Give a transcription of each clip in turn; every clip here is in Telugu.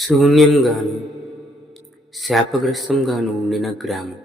శూన్యంగాను శాపగ్రస్తంగాను ఉండిన గ్రామం.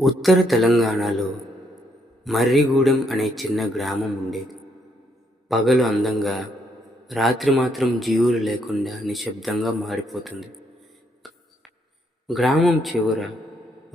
ఉత్తర తెలంగాణలో మర్రిగూడెం అనే చిన్న గ్రామం ఉండేది. పగలు అందంగా రాత్రి మాత్రం జీవులు లేకుండా నిశ్శబ్దంగా మారిపోతుంది. గ్రామం చివర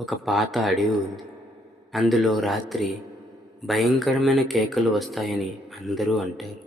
ఒక పాత అడవి ఉంది. అందులో రాత్రి భయంకరమైన కేకలు వస్తాయని అందరూ అంటారు.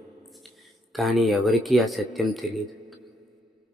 కానీ ఎవరికీ ఆ సత్యం తెలియదు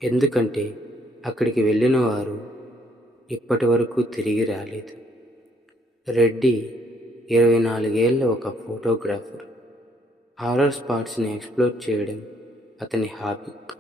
ఎందుకంటే అక్కడికి వెళ్ళిన వారు ఇప్పటి వరకు తిరిగి రాలేదు. రెడ్డి ఇరవై నాలుగేళ్ళ ఒక ఫోటోగ్రాఫర్. హారర్ స్పాట్స్ని ఎక్స్ప్లోర్ చేయడం అతని హాబీ.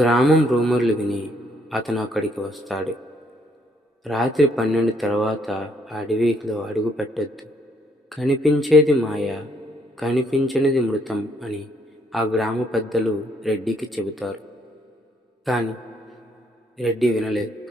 గ్రామం రూమర్లు విని అతను అక్కడికి వస్తాడు. రాత్రి పన్నెండు తర్వాత ఆ అడవిలో అడుగు పెట్టొద్దు. కనిపించేది మాయ కనిపించనిది మృతం అని ఆ గ్రామ పెద్దలు రెడ్డికి చెబుతారు. కానీ రెడ్డి వినలేదు.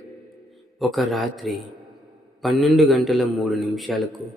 ఒక రాత్రి పన్నెండు గంటల మూడు నిమిషాలకు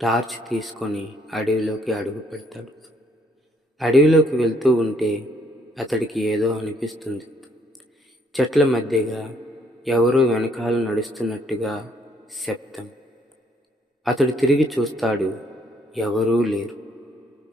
టార్చ్ తీసుకొని అడవిలోకి అడుగు పెడతాడు. అడవిలోకి వెళ్తూ ఉంటే అతడికి ఏదో అనిపిస్తుంది. చెట్ల మధ్యగా ఎవరో వెనకాల నడుస్తున్నట్టుగా శబ్దం. అతడు తిరిగి చూస్తాడు ఎవరూ లేరు.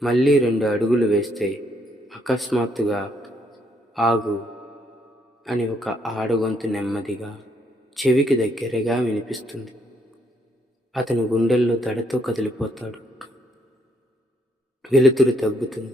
మళ్ళీ రెండు అడుగులు వేస్తే అకస్మాత్తుగా ఆగు అని ఒక ఆడగొంతు నెమ్మదిగా చెవికి దగ్గరగా వినిపిస్తుంది. అతను గుండెల్లో దడతో కదిలిపోతాడు. వెలుతురు తగ్గుతుంది.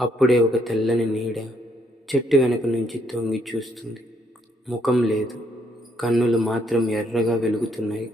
అప్పుడే ఒక తెల్లని నీడ చెట్టు వెనక నుంచి తొంగి చూస్తుంది. ముఖం లేదు. కన్నులు మాత్రం ఎర్రగా వెలుగుతున్నాయి.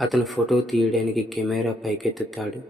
అతను ఫోటో తీయడానికి కెమెరా పైకెత్తుతాడు.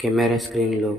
కెమెరా స్క్రీన్లో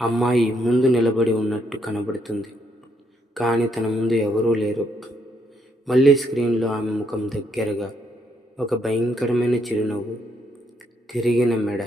అమ్మాయి ముందు నిలబడి ఉన్నట్టు కనబడుతుంది. కానీ తన ముందు ఎవరూ లేరు. మళ్ళీ స్క్రీన్లో ఆమె ముఖం దగ్గరగా ఒక భయంకరమైన చిరునవ్వు తిరిగిన మెడ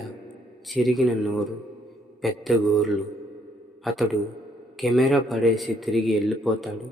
చిరిగిన నోరు పెద్ద గోర్లు. అతడు కెమెరా పడేసి తిరిగి వెళ్ళిపోతాడు.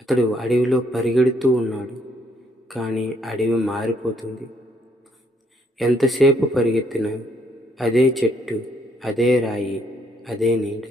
అతడు అడవిలో పరిగెడుతూ ఉన్నాడు కానీ అడవి మారిపోతుంది. ఎంతసేపు పరిగెత్తినా అదే చెట్టు అదే రాయి అదే నీడ.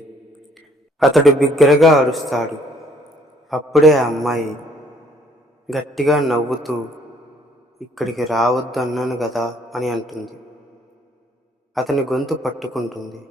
అతడు బిగ్గరగా అరుస్తాడు. అప్పుడే ఆ అమ్మాయి గట్టిగా నవ్వుతూ ఇక్కడికి రావద్దు అన్నాను కదా అని అంటుంది. అతని గొంతు పట్టుకుంటుంది.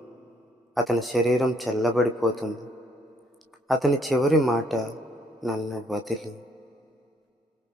అతని శరీరం చల్లబడిపోతుంది. అతని చివరి మాట నన్ను వదిలి.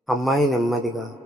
అమ్మాయి నెమ్మదిగా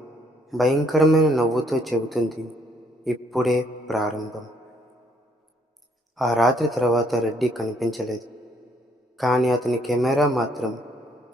భయంకరమైన నవ్వుతో చెబుతుంది ఇప్పుడే ప్రారంభం. ఆ రాత్రి తర్వాత రెడ్డి కనిపించలేదు. కానీ అతని కెమెరా మాత్రం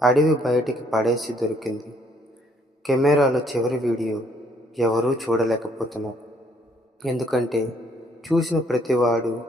అడవి బయటికి పడేసి దొరికింది. కెమెరాలో చివరి వీడియో ఎవరూ చూడలేకపోతున్నారు. ఎందుకంటే చూసిన ప్రతివాడు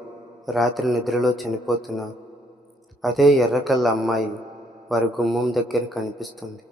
రాత్రి నిద్రలో చనిపోతున్నారు అదే ఎర్రకల్ల అమ్మాయి వారి గుమ్మం దగ్గర కనిపిస్తుంది.